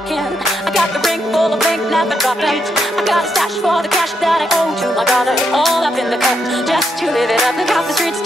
rocking. I got the ring full of pink, never dropping. I got a stash for the cash that I owe to my brother. All up in the cup, just to live it up. Look out the streets.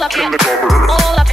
all up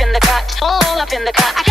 in the cut, all up in the cut.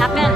happen.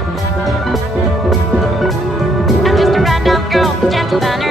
I'm just a random girl, gentleman.